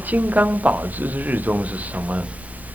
金刚宝之日中是什么？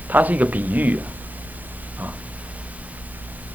它是一个比喻啊，啊，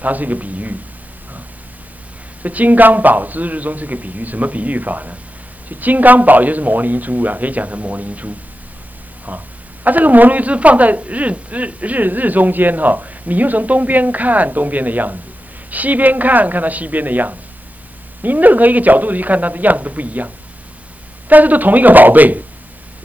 它是一个比喻啊。这金刚宝之日中是个比喻，什么比喻法呢？就金刚宝就是摩尼珠啊，可以讲成摩尼珠啊。啊，这个摩尼珠放在日日日日中间哈，你又从东边看东边的样子，西边看看它西边的样子，你任何一个角度去看它的样子都不一样，但是都同一个宝贝。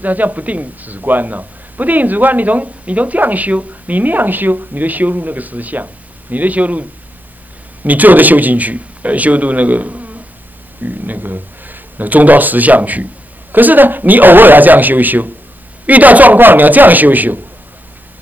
那叫不定止观呢？不定止观，你从你从这样修，你那样修，你都修入那个实相，你都修入，你最后都修进去，呃，修入那个与那个那中道实相去。可是呢，你偶尔要这样修修，遇到状况你要这样修修。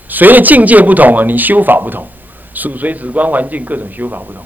随着境界不同啊，你修法不同，属随止观环境各种修法不同，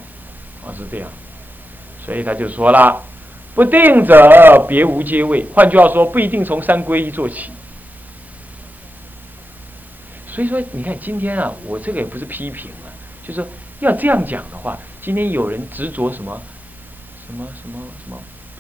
啊是这样。所以他就说了。不定者，别无阶位。换句话说，不一定从三皈依做起。所以说，你看今天啊，我这个也不是批评啊，就是要这样讲的话，今天有人执着什么什么什么什么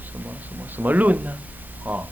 什么什么什么论呢？哦，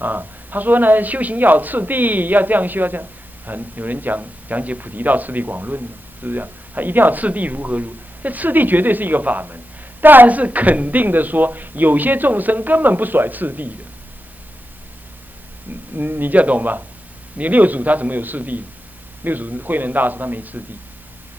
啊，他说呢，修行要次第，要这样修，要这样。很有人讲讲解《菩提道次第广论》呢，是不是这样？他一定要次第如何如？这次第绝对是一个法门。但是肯定的说，有些众生根本不甩次第的，你你这样懂吧？你六祖他怎么有次第？六祖慧能大师他没次第，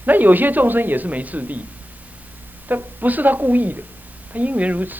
那有些众生也是没次第，但不是他故意的，他因缘如此，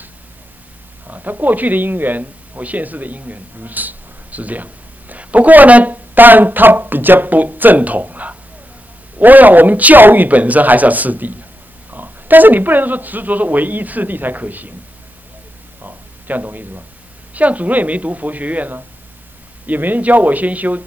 啊，他过去的因缘或现世的因缘如此，是这样。不过呢，当然他比较不正统了。我想我们教育本身还是要次第。但是你不能说执着说唯一次第才可行，啊，这样懂意思吗？像主任也没读佛学院啊，也没人教我先修，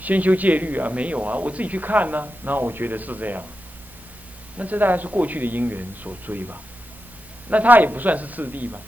先修戒律啊，没有啊，我自己去看呢。那我觉得是这样，那这大概是过去的因缘所追吧。那他也不算是次第吧。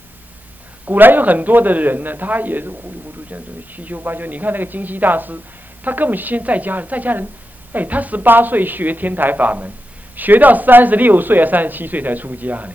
古来有很多的人呢，他也是糊里糊涂这样子七修八修。你看那个金溪大师，他根本先在家，在家人，哎，他十八岁学天台法门。学到三十六岁啊，三十七岁才出家呢。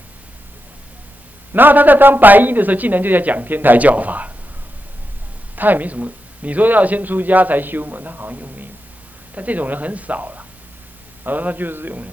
然后他在当白衣的时候，竟然就在讲天台教法。他也没什么，你说要先出家才修嘛？他好像又没有。他这种人很少了，而他就是这种人。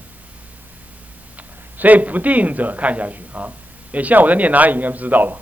所以不定者看下去啊，哎，像我在念哪里应该不知道吧？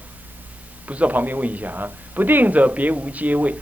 不知道旁边问一下啊。不定者别无阶位，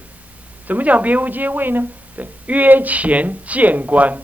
怎么讲别无阶位呢？对，约前见观。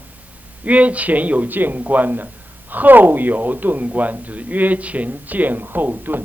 曰前有见观呢，后有顿观，就是曰前见后顿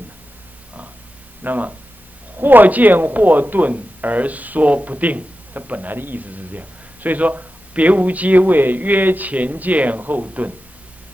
啊。那么或见或顿而说不定，它本来的意思是这样。所以说别无阶位，曰前见后顿。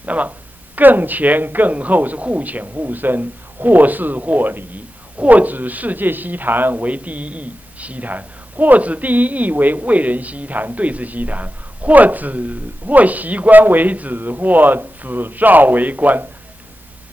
那么更前更后是互浅互深，或是或离，或指世界西谈为第一义西谈，或指第一义为为人西谈对峙西谈。或子或习官为子，或子照为官，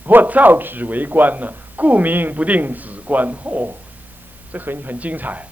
或照子为官呢？故名不定子观。嚯，这很很精彩，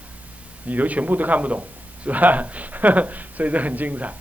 里头全部都看不懂，是吧？所以这很精彩，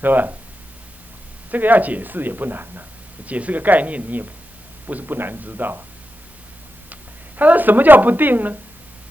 是吧？这个要解释也不难呢，解释个概念你也不是不难知道。他说什么叫不定呢？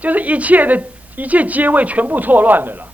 就是一切的一切阶位全部错乱的了。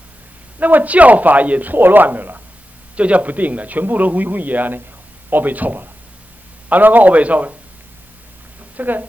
那么教法也错乱了啦，就叫不定了，全部都灰灰也呢，我被错了，啊，那个我被错了，这个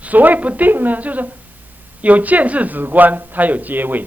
所谓不定呢，就是有见智止观，它有阶位，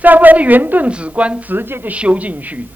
再不然就圆顿止观，直接就修进去。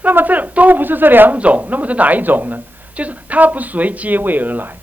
那么这都不是这两种，那么是哪一种呢？就是它不随阶位而来，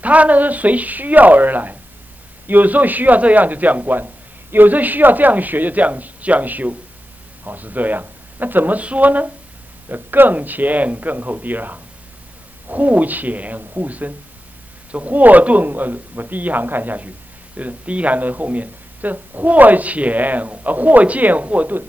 它呢是随需要而来。有时候需要这样就这样观，有时候需要这样学就这样这样修，哦是这样。那怎么说呢？更前更后第二行，互浅互深。这或顿呃，我第一行看下去，就是第一行的后面，这或浅呃或见或顿，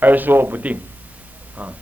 而说不定，啊。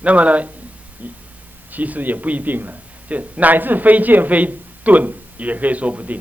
那么呢，其实也不一定了，就乃至非见非顿。也可以说不定，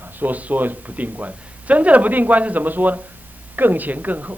啊，说说不定观，真正的不定观是怎么说呢？更前更后，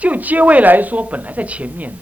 就就接位来说，本来在前面的，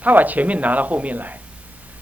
他把前面拿到后面来，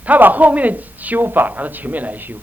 他把后面的修法拿到前面来修，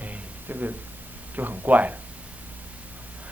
哎，这个就很怪了。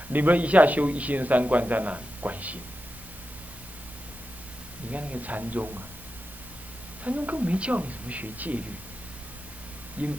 你们一下修一心三观在那里关心，你看那个禅宗啊。禅宗根本没教你什么学戒律，因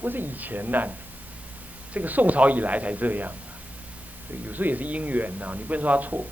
不是以前呢，这个宋朝以来才这样啊。有时候也是因缘呐，你不能说他错。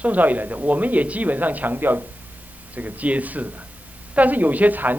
宋朝以来的，我们也基本上强调这个阶次的，但是有些禅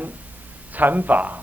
禅法，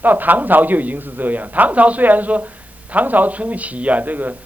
到唐朝就已经是这样。唐朝虽然说唐朝初期啊，这个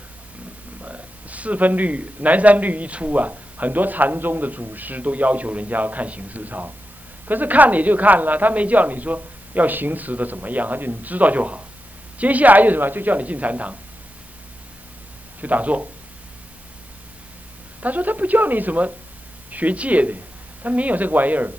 四分律、南山律一出啊。很多禅宗的祖师都要求人家要看行事操，可是看你就看了，他没叫你说要行持的怎么样，他就你知道就好。接下来就什么，就叫你进禅堂去打坐。他说他不叫你什么学戒的，他没有这个玩意儿，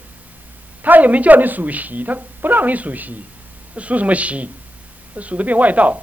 他也没叫你数习，他不让你数习，数什么习？数的变外道，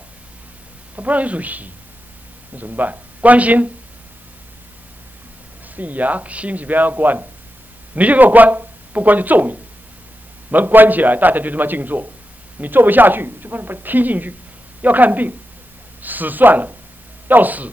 他不让你数习，那怎么办？关心。是呀，心是边要关，你就给我关，不关就揍你。门关起来，大家就这么静坐。你坐不下去，就把你把踢进去。要看病，死算了。要死，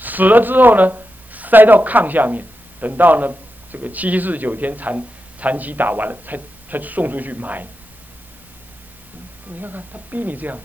死了之后呢，塞到炕下面，等到呢这个七七四十九天残残期打完了，才才送出去埋。你看看他逼你这样，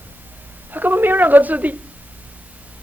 他根本没有任何质地，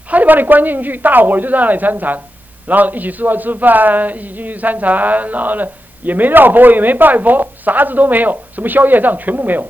他就把你关进去，大伙就在那里参禅。然后一起吃饭吃饭，一起进去参禅，然后呢，也没绕佛，也没拜佛，啥子都没有，什么消业障全部没有。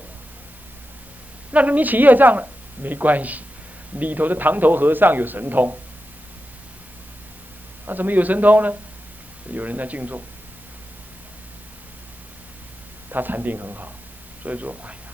那你起业障了，没关系，里头的堂头和尚有神通。那怎么有神通呢？有人在静坐，他禅定很好，所以说，哎呀，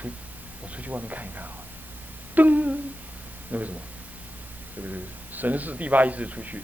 出我出去外面看一看啊，噔，那个什么，这个这个。神是第八意识出去，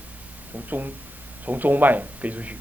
从中从中脉飞出去，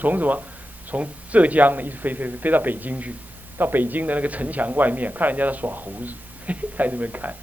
从什么？从浙江一直飞飞飞飞到北京去，到北京的那个城墙外面看人家在耍猴子，在这边看。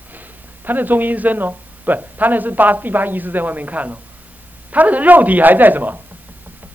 他那中阴身哦，不，他那是八第八意识在外面看哦，他那个肉体还在什么？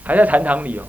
还在禅堂里哦。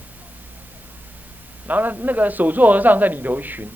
然后呢，那个首座和尚在里头巡，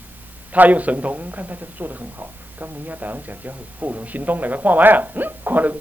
他用神通看大家都做的很好。刚门呀，大人讲叫后用行动来个看嘛呀？嗯，看了，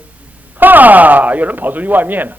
哈，有人跑出去外面了，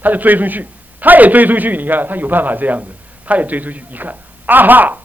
他就追出去，他也追出去。你看他有办法这样子，他也追出去，一看，啊哈，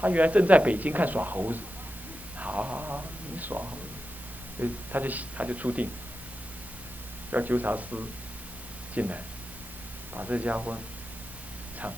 他原来正在北京看耍猴子。好好好，你耍猴子，他就他就出定，叫纠察师进来，把这家伙唱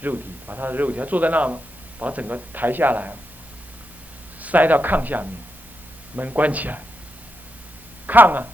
肉体，把他的肉体，他坐在那嘛，把整个抬下来，塞到炕下面。门关起来，炕啊，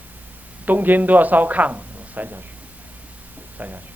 冬天都要烧炕，塞下去，塞下去。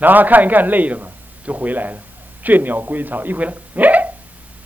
然后他看一看累了嘛，就回来了，倦鸟归巢。一回来，哎，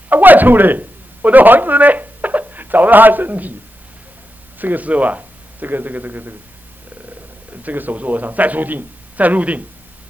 啊外出嘞，我的房子呢？找到他身体。这个时候啊，这个这个这个这个，呃，这个手座上再出定，再入定，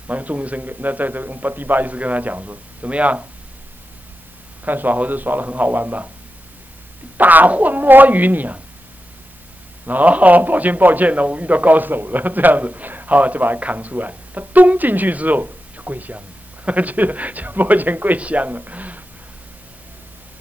然后众生跟那在这把第八意识跟他讲说，怎么样？看耍猴子耍的很好玩吧？打混摸鱼你啊！后抱歉抱歉呢，我遇到高手了，这样子，好就把他扛出来。他咚进去之后就跪香了，就就抱歉跪香了。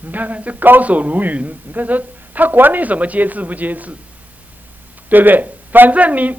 你看看这高手如云，你看说他管你什么接次不接次，对不对？反正你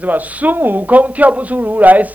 是吧？孙悟空跳不出如来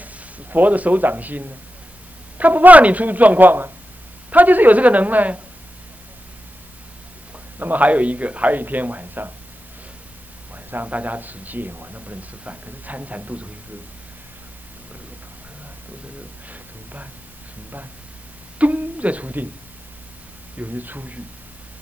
佛的手掌心呢，他不怕你出状况啊，他就是有这个能耐。那么还有一个，还有一天晚上，让大家持戒，晚上不能吃饭，可是餐餐肚子会饿，肚子饿怎么办？怎么办？咚，在出定，有人出去，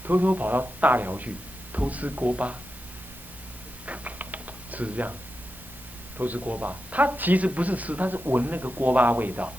偷偷跑到大寮去偷吃锅巴，是这样，偷吃锅巴。他其实不是吃，他是闻那个锅巴味道，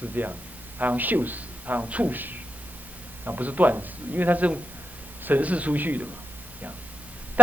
是这样。他用嗅食，他用触食，那不是断食，因为他是用。神是出去的嘛，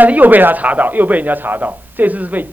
但是又被他查到，又被人家查到，这次是被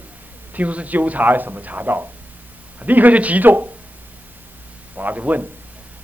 听说是纠察还是什么查到，立刻就集中，我就问，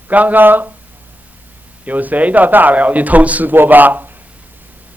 刚刚有谁到大寮去偷吃锅巴？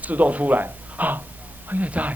自动出来啊，还在，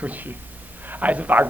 出去，还是罚，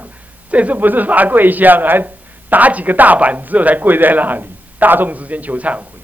这次不是罚跪香，还打几个大板之后才跪在那里，大众之间求忏悔，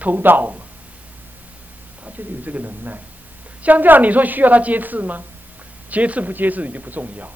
偷盗嘛。他就是有这个能耐。像这样，你说需要他接刺吗？接刺不接刺已经不重要，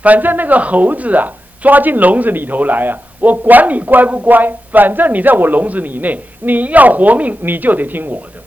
反正那个猴子啊，抓进笼子里头来啊，我管你乖不乖，反正你在我笼子以内，你要活命你就得听我的。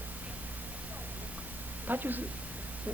他就是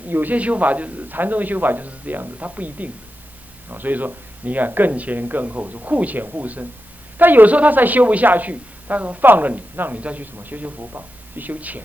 有些修法就是禅宗的修法就是这样子，他不一定啊。所以说，你看更前更后是互浅互深，但有时候他才修不下去，他说放了你，让你再去什么修修福报，去修浅。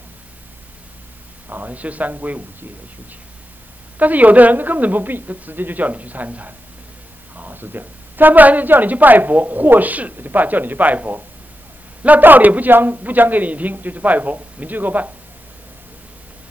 啊，修三规五戒来修钱，但是有的人他根本不必，他直接就叫你去参禅，啊，是这样。再不然就叫你去拜佛，或是就拜叫你去拜佛，那道理也不讲不讲给你听，就是拜佛，你就给我拜。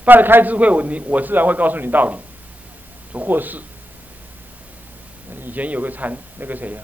拜了开智慧，我你我自然会告诉你道理。说或是，以前有个禅那个谁呀，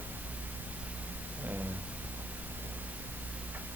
嗯，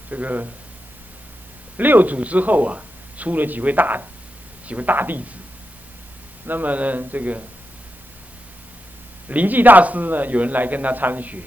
这个六祖之后啊，出了几位大。几位大弟子，那么呢，这个灵济大师呢，有人来跟他参学，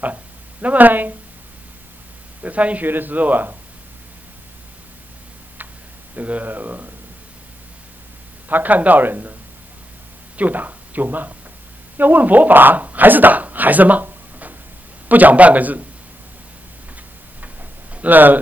啊，那么呢，在参学的时候啊，这个他看到人呢，就打就骂，要问佛法还是打还是骂，不讲半个字，那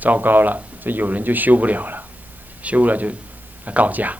糟糕了，这有人就修不了了。修了就来告假，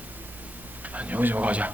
你为什么告假？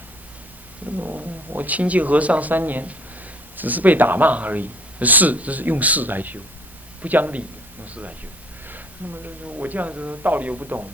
我我亲近和尚三年，只是被打骂而已。是，这是用事来修，不讲理，用事来修。那么，我这样子道理又不懂，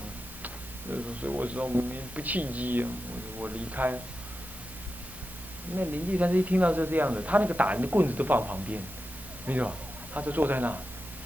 所以我说我不契机，我我离开。那林继山一听到是这样的，他那个打人的棍子都放旁边，没有，他就坐在那，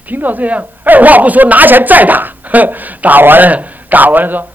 听到这样，二话不说，拿起来再打，打完了。打完了说：“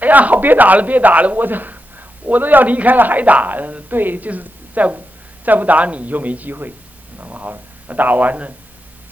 哎呀，好，别打了，别打了，我都我都要离开了，还打？对，就是再再不打你就没机会。那么好了，打完了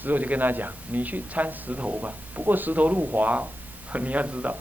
之后就跟他讲，你去参石头吧。不过石头路滑，你要知道，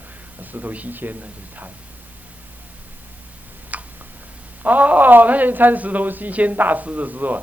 石头西迁呢就是参。哦，他去参石头西迁大师的时候，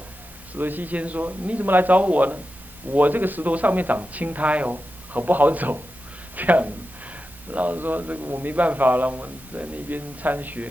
石头西迁说：你怎么来找我呢？我这个石头上面长青苔哦，很不好走？这样。”老师说：“这个我没办法了，我在那边参学，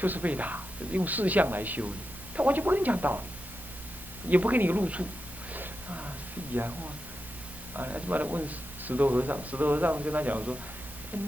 就是被打，用四相来修的。他完全不跟你讲道理，也不给你个路数，啊，是啊，他，就把他问石头和尚，石头和尚跟他讲说：，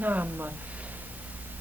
那么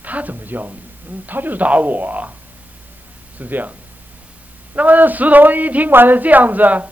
他怎么教你？嗯，他就是打我啊，是这样。那么石头一听完了这样子啊，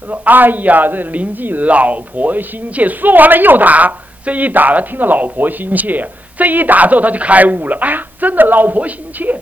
他说：，哎呀，这邻居老婆心切，说完了又打。”这一打，他听到老婆心切。这一打之后，他就开悟了。哎呀，真的老婆心切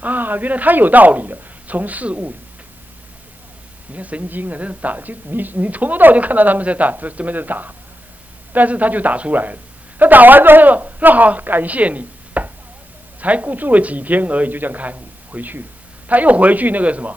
啊！原来他有道理的。从事物，你看神经啊，这是打就你你从头到尾就看到他们在打，这这边在打，但是他就打出来了。他打完之后：“那好，感谢你。”才住住了几天而已，就这样开悟回去。他又回去那个什么，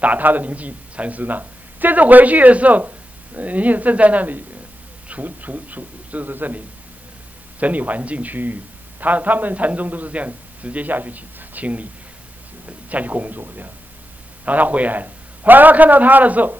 打他的灵济禅师那。这次回去的时候，人家正在那里。除除除，就是这里整理环境区域，他他们禅宗都是这样，直接下去清清理，下去工作这样。然后他回来了，回来他看到他的时候，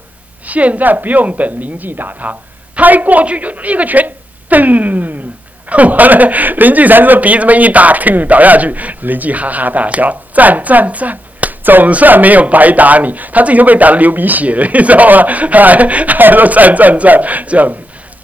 现在不用等林记打他，他一过去就一个拳，噔，完了，林记禅师鼻子么一打，腾倒下去，林记哈哈大笑，赞赞赞，总算没有白打你，他自己都被打的流鼻血了，你知道吗？还还说赞赞赞这样子。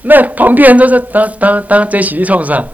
那旁边人都是当当当在起立冲上，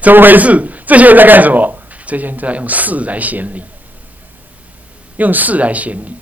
怎么回事？这些人在干什么？这些人在用事来显理，用事来显理，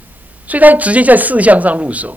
所以他直接在事项上入手，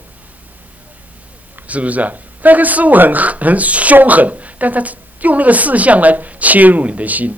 是不是啊？那个事物很很凶狠，但他用那个事项来切入你的心。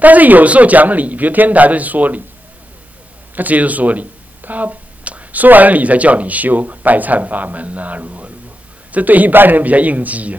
但是有时候讲理，比如天台的说理，他直接就说理，他说完理才叫你修拜忏法门啊，如何？这对一般人比较应激啊，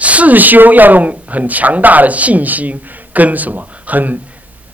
世修要用很强大的信心跟什么很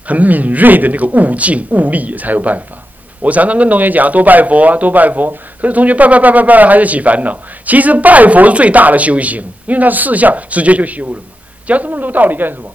很敏锐的那个悟境悟力才有办法。我常常跟同学讲，多拜佛啊，多拜佛。可是同学拜拜拜拜拜还是起烦恼。其实拜佛是最大的修行，因为他事相直接就修了嘛。讲这么多道理干什么？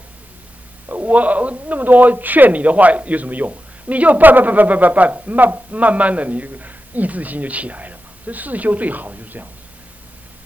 我那么多劝你的话有什么用？你就拜拜拜拜拜拜拜，慢慢慢的你这个意志心就起来了嘛。这世修最好就是这样。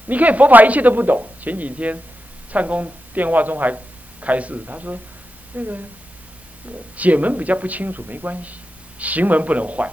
你可以佛法一切都不懂。前几天唱功电话中还开示，他说那个解门比较不清楚，没关系，行门不能坏。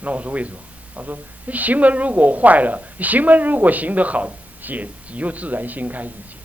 那我说为什么？他说行门如果坏了，行门如果行得好，解以后自然心开意解。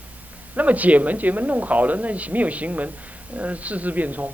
那么解门解门弄好了，那没有行门，呃，四字变冲。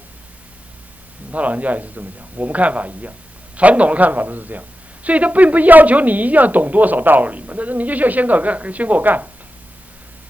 他老人家也是这么讲，我们看法一样，传统的看法都是这样，所以他并不要求你一定要懂多少道理嘛，但是你就需要先给我干，先给我干，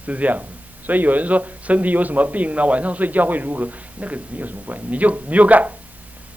是这样。所以有人说身体有什么病呢？晚上睡觉会如何？那个没有什么关系，你就你就干，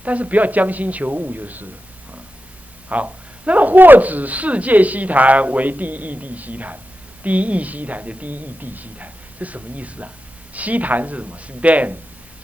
但是不要将心求物就是了啊。好，那么或指世界西坛为第一地西坛，第一西坛就第一地西坛，这什么意思啊？西坛是什么？是 dan，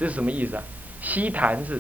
这是什么意思啊？西坛是。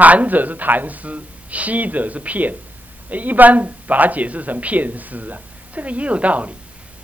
谈者是谈诗，吸者是骗，一般把它解释成骗诗啊，这个也有道理。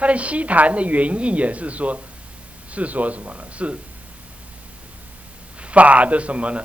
它的西谈的原意也是说，是说什么呢？是法的什么呢？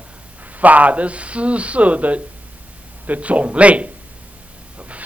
法的施设的的种类，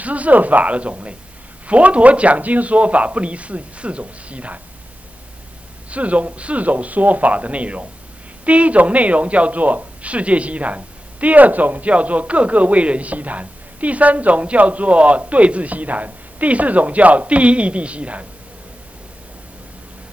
施设法的种类。佛陀讲经说法不离四四种西谈，四种四种说法的内容。第一种内容叫做世界西谈。第二种叫做各个为人西谈，第三种叫做对峙西谈，第四种叫第一义地西谈。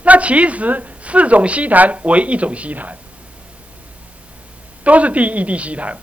那其实四种西谈为一种西谈，都是第一义地西谈，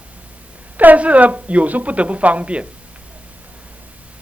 但是呢，有时候不得不方便。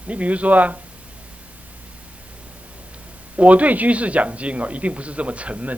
你比如说啊，我对居士讲经哦，一定不是这么沉闷。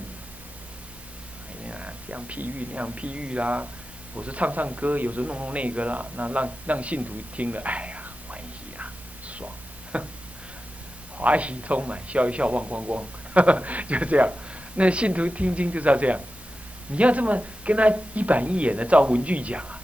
哎呀，这样譬喻那样譬喻啦。我是唱唱歌，有时候弄弄那个啦，那让让信徒听了，哎呀，欢喜啊，爽，华喜充满，笑一笑忘光光，就这样。那信徒听经就是要这样，你要这么跟他一板一眼的照文句讲啊，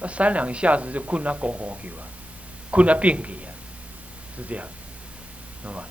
那三两下子就困他高高去啊，困他病给啊，是这样，那么，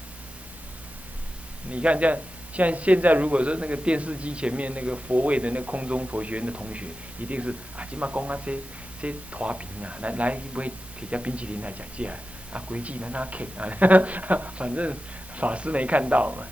你看这样。像现在，如果说那个电视机前面那个佛位的那空中佛学院的同学，一定是啊，今嘛讲啊，这这花瓶啊，来来买铁家冰淇淋来讲价啊，规矩让他啃啊，反正法师没看到嘛。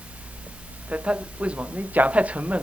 他他为什么？你讲太沉闷，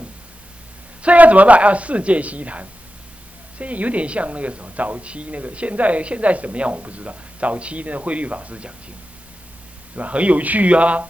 所以要怎么办？要世界西谈，所以有点像那个什么早期那个，现在现在怎么样我不知道。早期那个慧律法师讲经，是吧？很有趣啊。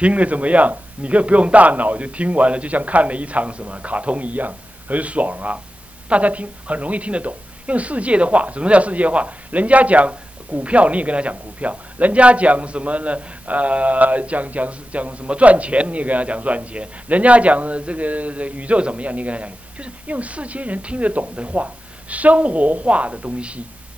听了怎么样？你可以不用大脑就听完了，就像看了一场什么卡通一样，很爽啊！大家听很容易听得懂，用世界的话，什么叫世界话？人家讲股票，你也跟他讲股票；人家讲什么呢？呃，讲讲讲什么赚钱，你也跟他讲赚钱；人家讲这个宇宙怎么样，你跟他讲，就是用世间人听得懂的话，生活化的东西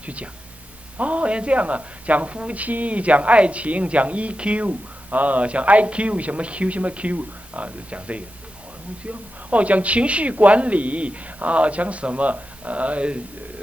去讲。哦，原来这样啊！讲夫妻，讲爱情，讲 EQ。啊，像 I Q 什么 Q 什么 Q 啊，就讲这个。哦，讲情绪管理啊，讲什么？呃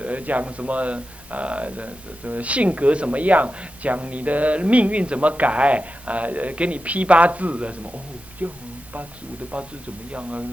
呃，讲什么？呃，这这这性格怎么样？讲你的命运怎么改？啊，给你批八字的，什么？哦，叫八字，我的八字怎么样啊？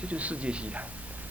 这就是世界西谈，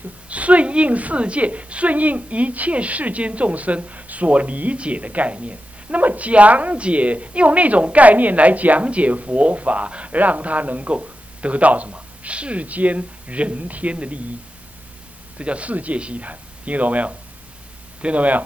就顺应世界，顺应一切世间众生所理解的概念。那么讲解用那种概念来讲解佛法，让他能够得到什么世间人天的利益，这叫世界西谈，听得懂没有？听懂没有？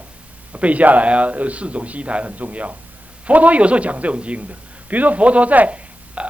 背下来啊！呃，四种西谈很重要。佛陀有时候讲这种经的，比如说佛陀在呃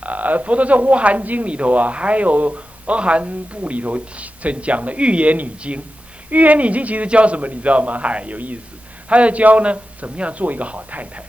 呃，佛陀在《阿含经》里头啊，还有《阿含部》里头曾讲的《预言女经》。《预言女经》其实教什么？你知道吗？嗨，有意思。他在教呢，怎么样做一个好太太？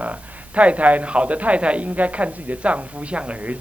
啊，太太好的太太应该看自己的丈夫像儿子，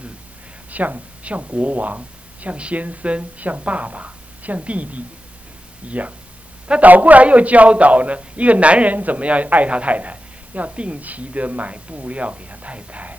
像像国王，像先生，像爸爸，像弟弟一样。他倒过来又教导呢，一个男人怎么样爱他太太？要定期的买布料给他太太，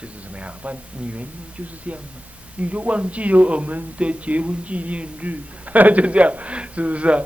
就是怎么样？不然女人就是这样嘛，你就忘记了我们的结婚纪念日，就这样，是不是？啊，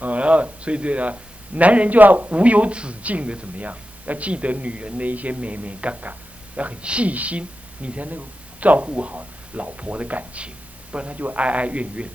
然后所以这个男人就要无有止境的怎么样？要记得女人的一些美美嘎嘎，要很细心，你才能够照顾好老婆的感情，不然他就哀哀怨怨，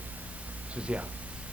是这样。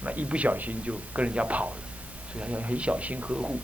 那一不小心就跟人家跑了，所以要很小心呵护。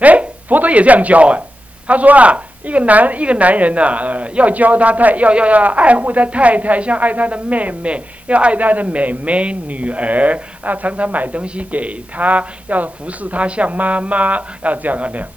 哎，佛陀也这样教哎，他说啊，一个男一个男人呐，呃，要教他太要要要爱护他太太，像爱他的妹妹，要爱他的妹妹女儿啊，常常买东西给他，要服侍他像妈妈，要这样啊那样。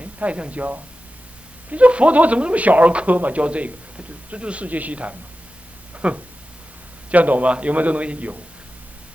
哎，他也这样教。你说佛陀怎么这么小儿科嘛？教这个，这就这就是世界虚谈嘛。哼，这样懂吗？有没有这东西？有。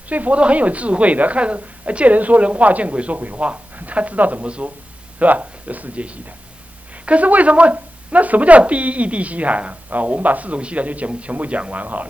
所以佛陀很有智慧的，看见人说人话，见鬼说鬼话，他知道怎么说，是吧？这世界虚谈。可是为什么？那什么叫第一义谛西谈啊？啊，我们把四种西谈就全全部讲完好了，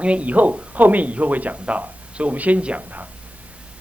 因为以后后面以后会讲到，所以我们先讲它。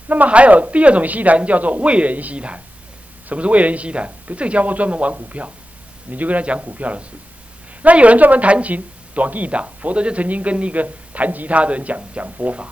那么还有第二种西谈叫做为人西谈。什么是为人西谈？就这个家伙专门玩股票，你就跟他讲股票的事。那有人专门弹琴，短吉打，佛陀就曾经跟那个弹吉他的人讲讲佛法。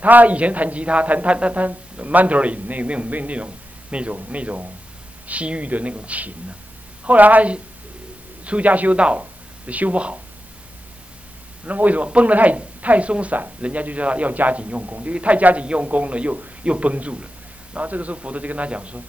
他以前弹吉他，弹弹弹弹 mandarin 那那种那那种那种那种。西域的那种琴呢，后来他出家修道了，修不好。那么为什么绷得太太松散？人家就叫他要加紧用功，因为太加紧用功了，又又绷住了。然后这个时候佛陀就跟他讲说：“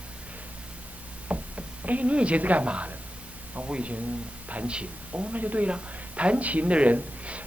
哎，你以前是干嘛的？”啊，我以前弹琴。哦，那就对了。弹琴的人，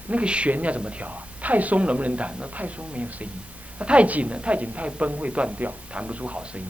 那个弦要怎么调啊？太松能不能弹？那太松没有声音。那太紧了，太紧太绷会断掉，弹不出好声音。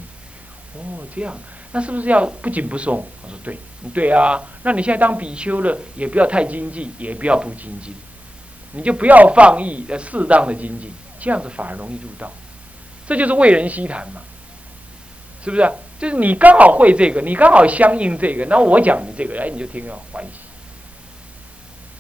哦，这样。那是不是要不紧不松？我说对，对啊。那你现在当比丘了，也不要太精进，也不要不精进，你就不要放逸，要适当的精进，这样子反而容易入道。这就是为人希谈嘛，是不是？就是你刚好会这个，你刚好相应这个，那我讲的这个，哎，你就听了欢喜，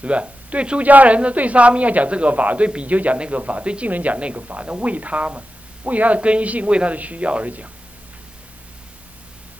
是不是？对出家人呢，对沙弥要讲这个法，对比丘讲那个法，对净人讲那个法，那为他嘛，为他的根性，为他的需要而讲。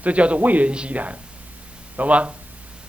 这叫做为人西谈，懂吗？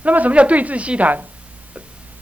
那么什么叫对治西谈？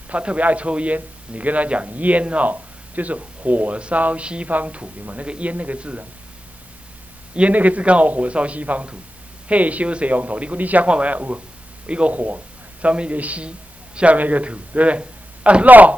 他特别爱抽烟，你跟他讲烟哦，就是火烧西方土，有吗？那个烟那个字啊，烟那个字刚好火烧西方土，嘿修谁用头？你你下看没有？一个火，上面一个西，下面一个土，对不对？啊，喏，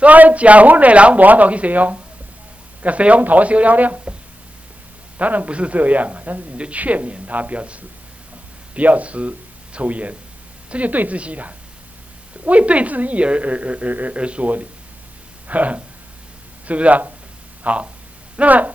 所以结婚的人无法度去西方，把西方土烧了了。当然不是这样啊，但是你就劝勉他不要吃。不要吃抽烟，这就对治西谈，为对治义而而而而而而说的，是不是啊？好，那么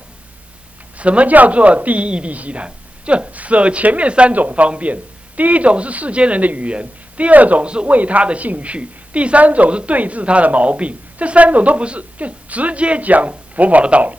什么叫做第一义地西谈？就舍前面三种方便，第一种是世间人的语言，第二种是为他的兴趣，第三种是对治他的毛病。这三种都不是，就直接讲佛法的道理，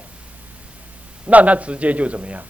那他直接就怎么样，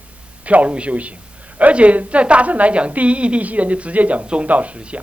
跳入修行。而且在大乘来讲，第一义谛西人就直接讲中道实相，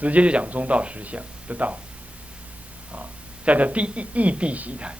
直接就讲中道实相的道理，啊，叫第一义谛西谈，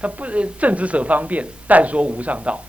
他不正直舍方便，但说无上道，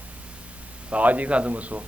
《法华经》上这么说，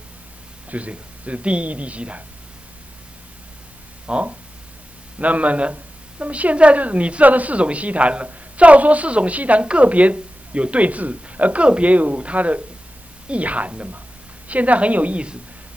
就是这个，这是第一义谛西谈，哦，那么呢，那么现在就是你知道这四种西谈了，照说四种西谈个别有对峙，呃，个别有它的意涵的嘛。现在很有意思，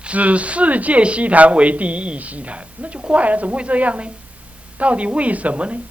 指世界西坛为第一义西坛，那就怪了，怎么会这样呢？到底为什么呢？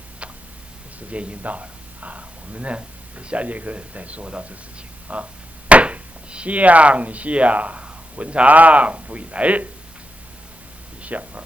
时间已经到了啊，我们呢下节课再说到这事情啊。向下文长不以来日，向啊，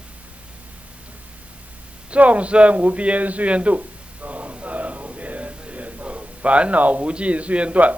众生无边誓愿度，众生无边誓愿度，烦恼无尽誓愿断。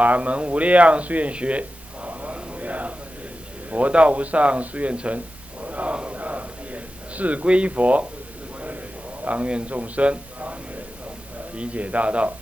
法门无量誓愿学，佛道无上誓愿成，是归佛，当愿众生。理解大道，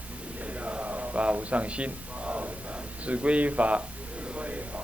发无上心，是归法，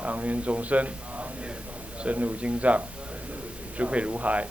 当愿众生。深入经藏，智慧如海，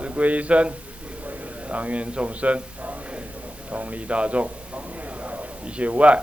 是归身，当愿众生。同理大众，一切无碍。